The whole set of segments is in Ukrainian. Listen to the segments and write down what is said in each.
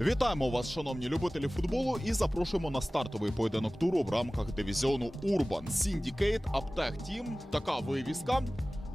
Вітаємо вас, шановні любителі футболу, і запрошуємо на стартовий поєдинок туру в рамках дивізіону Urban Syndicate Аптек Тім. Така вивіска.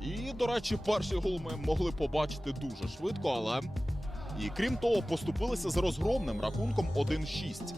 І, до речі, перший гол ми могли побачити дуже швидко, але і крім того, поступилися з розгромним рахунком 1-6.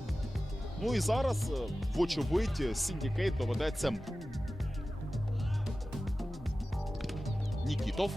Ну і зараз, е, вочевидь, Syndicate доведеться. Нікітов.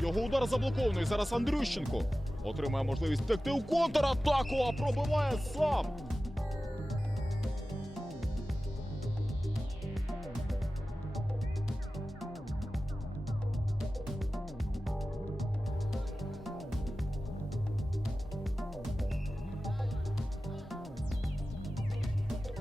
Його удар заблокований. Зараз Андрющенко отримає можливість втекти у контратаку, а пробиває сам.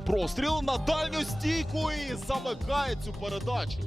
Простріл на дальню стійку і замикає цю передачу.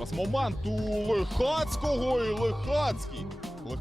Зараз момент у Лихацького і Лихацький. Лих...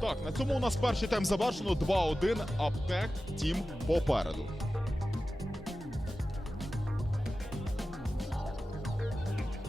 Так, на цьому у нас перший тайм завершено 2-1. Аптек тім попереду.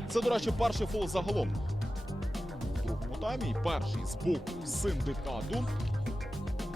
Це, до речі, перший фол загалом І перший з боку синдикату.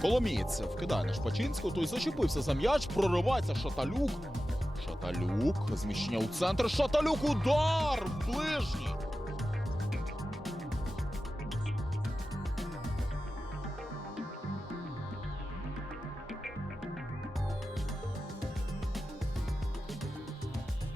Коломієць вкидає на Шпачинського, той зачепився за м'яч, проривається Шаталюк. Шаталюк, зміщення у центр. Шаталюк удар! Ближній.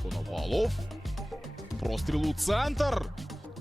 Коновалов. Простріл у центр.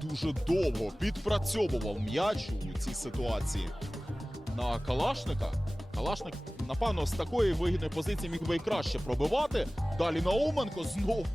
Дуже довго підпрацьовував м'яч у цій ситуації на Калашника. Калашник, напевно, з такої вигідної позиції міг би і краще пробивати. Далі Науменко знову.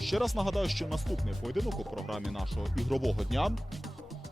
Ще раз нагадаю, що наступний поєдинок у програмі нашого ігрового дня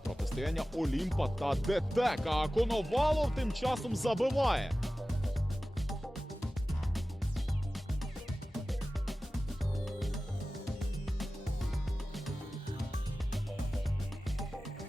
протистояння Олімпа та ДТЕК. А Коновалов тим часом забиває.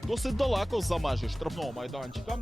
Досить далеко за межі штрафного майданчика.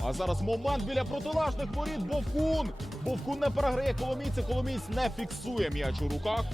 А зараз момент біля протилежних воріт. Бовкун. Бовкун не переграє Коломійця. Коломієць не фіксує м'яч у руках.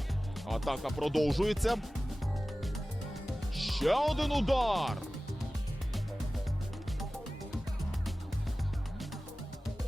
Атака продовжується. Ще один удар.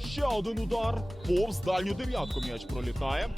Ще один удар. Повз дальню дев'ятку м'яч пролітає.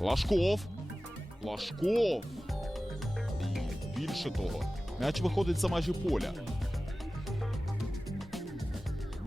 Лашков. Лашков. Більше того, м'яч виходить за межі поля.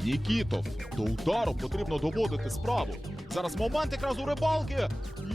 Нікітов. До удару потрібно доводити справу. Зараз момент якраз у рибалки.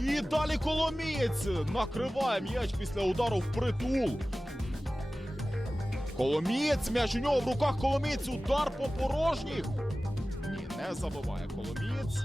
І далі Коломієць накриває м'яч після удару в притул. Коломієць, м'яч у нього в руках Коломієць. Удар по порожніх. Ні, не забиває Коломієць.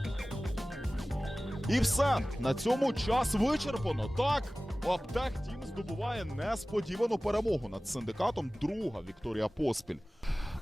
І все. На цьому час вичерпано. Так, Аптек Тім здобуває несподівану перемогу над синдикатом. Друга Вікторія поспіль.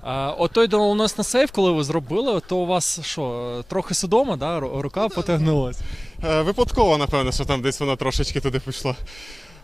А, от той доленосний сейф, коли ви зробили, то у вас що, трохи судома, да? рука потягнулась. Е, Випадково, напевно, що там десь вона трошечки туди пішла.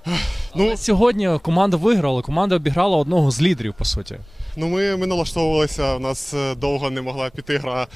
Ну, Ну, сьогодні команда виграла, команда обіграла одного з лідерів, по суті. ну ми, ми налаштовувалися, у нас е, довго не могла піти гра.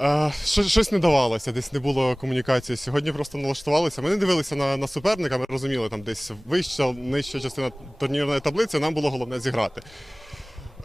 Е, щось, не давалося, десь не було комунікації. Сьогодні просто налаштувалися. Ми не дивилися на, на суперника, ми розуміли, там десь вища, нижча частина турнірної таблиці, нам було головне зіграти.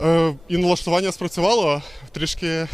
Е, і налаштування спрацювало. Трішки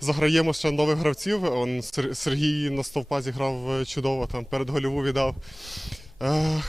заграємо ще нових гравців. Он Сергій на стовпа зіграв е, чудово, там перед гольову віддав.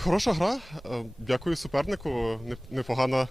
Хороша гра. Дякую супернику. Непогано,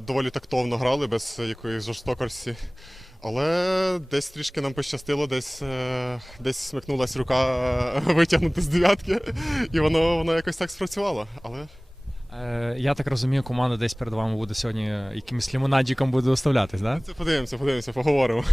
доволі тактовно грали без якоїсь жорстокості. Але десь трішки нам пощастило, десь, е, десь смикнулась рука е, витягнути з дев'ятки, і воно, воно якось так спрацювало. Але Е, я так розумію, команда десь перед вами буде сьогодні якимось лімонаджиком буде доставлятись, да? це подивимося, подивимося, поговоримо.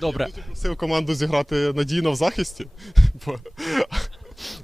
Добре. Я просив команду зіграти надійно в захисті, бо...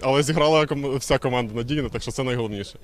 але зіграла вся команда надійно, так що це найголовніше.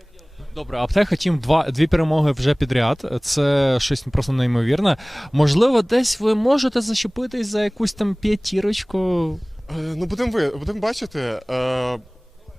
Добре, аптека Тім два дві перемоги вже підряд. Це щось просто неймовірне. Можливо, десь ви можете зачепитись за якусь там п'ятірочку. Е, Ну, будемо ви, будемо бачити.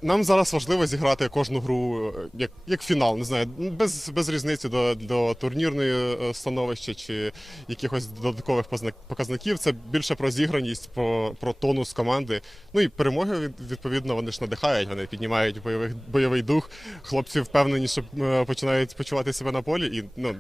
Нам зараз важливо зіграти кожну гру е, як, як фінал, не знаю, без, без різниці до, до турнірної е, становища чи якихось додаткових показників. Це більше про зіграність, про, про тонус команди. Ну і перемоги від- відповідно вони ж надихають, вони піднімають бойовий, бойовий дух. Хлопці впевнені, що е, починають почувати себе на полі, і ну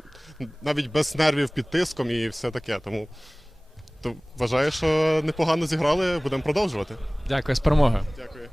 навіть без нервів під тиском і все таке. Тому то вважаю, що непогано зіграли, будемо продовжувати. Дякую, з перемогою. Дякую.